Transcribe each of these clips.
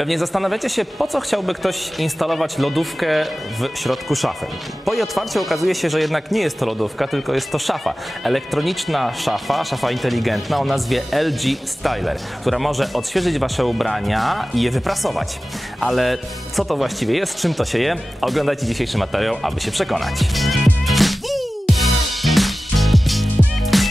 Pewnie zastanawiacie się, po co chciałby ktoś instalować lodówkę w środku szafy. Po jej otwarciu okazuje się, że jednak nie jest to lodówka, tylko jest to szafa. Elektroniczna szafa, szafa inteligentna o nazwie LG Styler, która może odświeżyć Wasze ubrania i je wyprasować. Ale co to właściwie jest, czym to się je? Oglądajcie dzisiejszy materiał, aby się przekonać.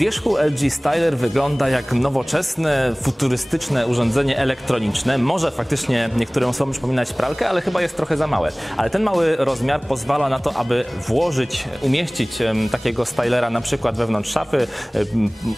Wierzchu LG Styler wygląda jak nowoczesne, futurystyczne urządzenie elektroniczne. Może faktycznie niektórym osobom przypominać pralkę, ale chyba jest trochę za małe. Ale ten mały rozmiar pozwala na to, aby włożyć, umieścić takiego Stylera na przykład wewnątrz szafy,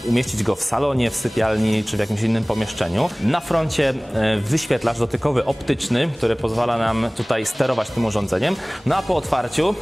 umieścić go w salonie, w sypialni czy w jakimś innym pomieszczeniu. Na froncie e, wyświetlacz dotykowy optyczny, który pozwala nam tutaj sterować tym urządzeniem. No a po otwarciu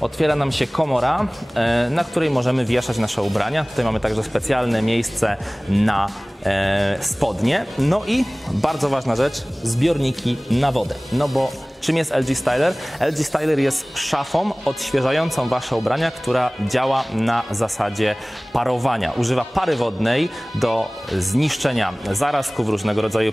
otwiera nam się komora, e, na której możemy wieszać nasze ubrania. Tutaj mamy także specjalne miejsce na e, spodnie. No i bardzo ważna rzecz, zbiorniki na wodę. No bo czym jest LG Styler? LG Styler jest szafą odświeżającą Wasze ubrania, która działa na zasadzie parowania. Używa pary wodnej do zniszczenia zarazków, różnego rodzaju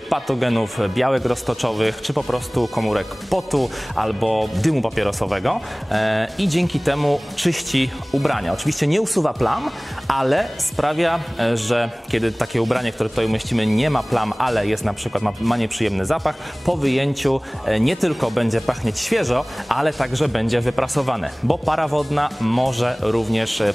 patogenów, białek roztoczowych, czy po prostu komórek potu albo dymu papierosowego e, i dzięki temu czyści ubrania. Oczywiście nie usuwa plam, ale sprawia, e, że kiedy takie ubranie, które tutaj umieścimy, nie ma plam, ale jest na przykład ma, ma nieprzyjemny zapach, po wyjęciu e, nie tylko będzie pachnieć świeżo, ale także będzie wyprasowane, bo para wodna może również e,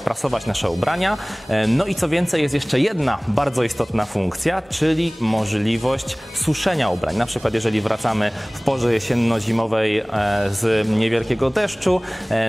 prasować nasze ubrania. No i co więcej, jest jeszcze jedna bardzo istotna funkcja, czyli możliwość suszenia ubrań. Na przykład jeżeli wracamy w porze jesienno-zimowej z niewielkiego deszczu,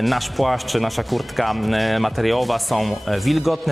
nasz płaszcz czy nasza kurtka materiałowa są e,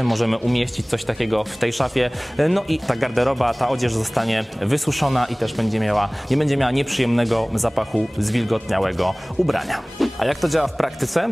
wilgotne, możemy umieścić coś takiego w tej szafie, no i ta garderoba, ta odzież zostanie wysuszona i też będzie miała, nie będzie miała nieprzyjemnego zapachu zwilgotniałego ubrania. A jak to działa w praktyce?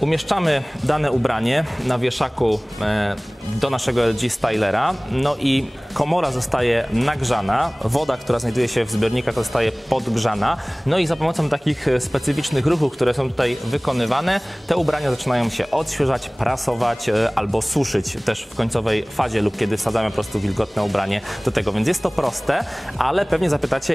Umieszczamy dane ubranie na wieszaku e, do naszego LG Stylera, no i komora zostaje nagrzana, woda, która znajduje się w zbiornikach zostaje podgrzana, no i za pomocą takich e, specyficznych ruchów, które są tutaj wykonywane, te ubrania zaczynają się odświeżać, prasować e, albo suszyć też w końcowej fazie lub kiedy wsadzamy po prostu wilgotne ubranie do tego, więc jest to proste, ale pewnie zapytacie,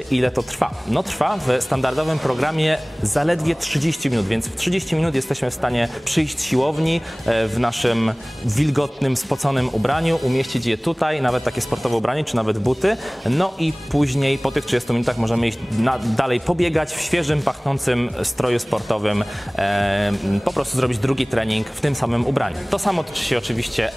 ile to trwa. No trwa w standardowym programie zaledwie 30 minut, więc w 30 minut jesteśmy w stanie przyjść siłowni e, w naszym wilgotnym, spoconym ubraniu, umieścić je tutaj, nawet takie sportowe ubranie, czy nawet buty, no i później po tych 30 minutach możemy iść na, dalej pobiegać w świeżym, pachnącym stroju sportowym, e, po prostu zrobić drugi trening w tym samym ubraniu. To samo tyczy się oczywiście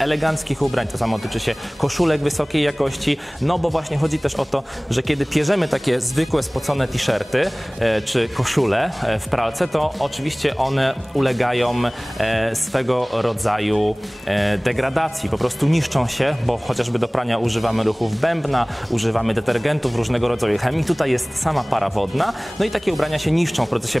eleganckich ubrań, to samo tyczy się koszulek wysokiej jakości, no bo właśnie chodzi też o to, że kiedy pierzemy takie zwykłe spocone t-shirty e, czy koszule e, w pralce, to oczywiście one ulegają e, swego rodzaju e, degradacji, po prostu niszczą się, bo chociażby do prania używamy ruchów bębna, używamy detergentów różnego rodzaju chemii, tutaj jest sama para wodna, no i takie ubrania się niszczą w procesie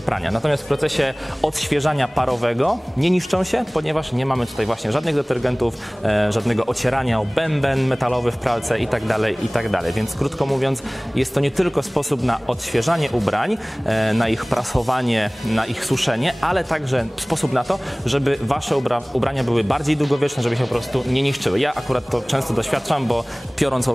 prania. Natomiast w procesie odświeżania parowego nie niszczą się, ponieważ nie mamy tutaj właśnie żadnych detergentów, e, żadnego ocierania o bęben metalowy w pralce i tak dalej, i tak. Więc krótko mówiąc, jest to nie tylko sposób na odświeżanie ubrań, e, na ich prasowanie, na ich suszenie, ale także sposób na to, żeby wasze ubra ubrania były bardziej długowieczne, żeby się po prostu nie niszczyły. Ja akurat to często doświadczam, bo piorąc po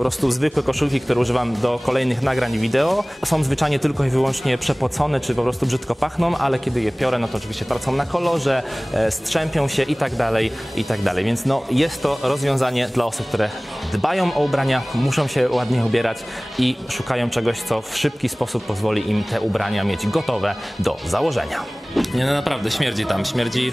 prostu zwykłe koszulki, które używam do kolejnych nagrań wideo, są zwyczajnie tylko i wyłącznie przepocone, czy po prostu brzydko pachną, ale kiedy je piorę, no to oczywiście tracą na kolorze, e, strzępią się i tak dalej, i tak dalej. Więc no, jest to rozwiązanie dla osób, które dbają o ubrania, muszą się ładnie ubierać i szukają czegoś, co w szybki sposób pozwoli im te ubrania mieć gotowe do założenia. Nie, no naprawdę, śmierdzi tam. Śmierdzi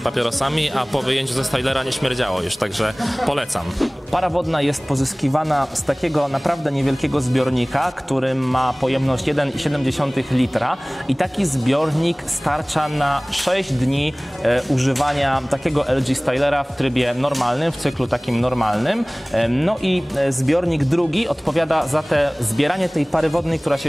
papierosami, a po wyjęciu ze Stylera nie śmierdziało już, także polecam. Para wodna jest pozyskiwana z takiego naprawdę niewielkiego zbiornika, który ma pojemność 1,7 litra i taki zbiornik starcza na 6 dni e, używania takiego LG Stylera w trybie normalnym, w cyklu takim normalnym. E, no i e, zbiornik drugi odpowiada za te zbieranie tej pary wodnej, która się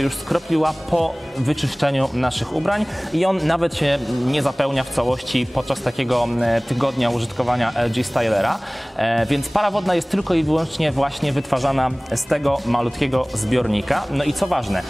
już skropliła po wyczyszczeniu naszych ubrań i on nawet się nie zapełnia w całości podczas takiego e, tygodnia użytkowania LG Stylera. E, Więc para wodna jest tylko i wyłącznie właśnie wytwarzana z tego malutkiego zbiornika. No i co ważne,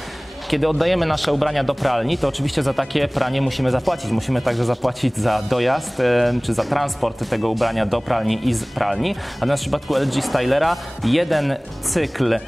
kiedy oddajemy nasze ubrania do pralni, to oczywiście za takie pranie musimy zapłacić. Musimy także zapłacić za dojazd e, czy za transport tego ubrania do pralni i z pralni. Natomiast w przypadku LG Stylera jeden cykl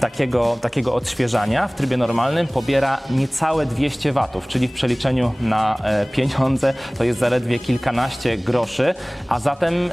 takiego, takiego odświeżania w trybie normalnym pobiera niecałe 200 watów, czyli w przeliczeniu na e, pieniądze to jest zaledwie kilkanaście groszy, a zatem e,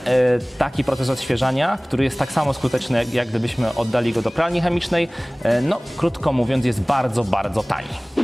taki proces odświeżania, który jest tak samo skuteczny, jak, gdybyśmy oddali go do pralni chemicznej, e, no krótko mówiąc jest bardzo, bardzo tani.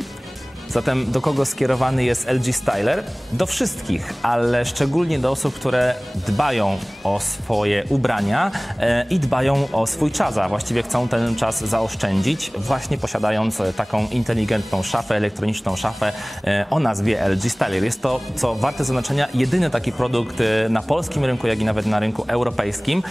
Zatem do kogo skierowany jest LG Styler? Do wszystkich, ale szczególnie do osób, które dbają o swoje ubrania e, i dbają o swój czas, a właściwie chcą ten czas zaoszczędzić, właśnie posiadając taką inteligentną szafę, elektroniczną szafę e, o nazwie LG Styler. Jest to, co warte zaznaczenia, jedyny taki produkt e, na polskim rynku, jak i nawet na rynku europejskim.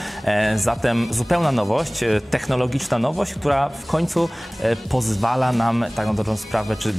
Zatem zupełna nowość, technologiczna nowość, która w końcu pozwala nam tak na dobrą sprawę, czy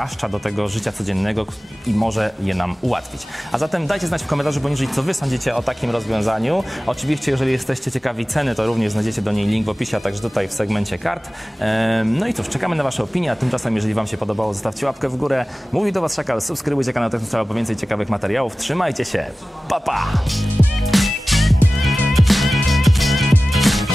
zagaszcza do tego życia codziennego i może je nam ułatwić. A zatem dajcie znać w komentarzu poniżej, co wy sądzicie o takim rozwiązaniu. Oczywiście, jeżeli jesteście ciekawi ceny, to również znajdziecie do niej link w opisie, a także tutaj w segmencie kart. No i cóż, czekamy na wasze opinie, a tymczasem, jeżeli wam się podobało, zostawcie łapkę w górę. Mówi do was Szakal, subskrybujcie kanał Technostrala po więcej ciekawych materiałów. Trzymajcie się, pa pa!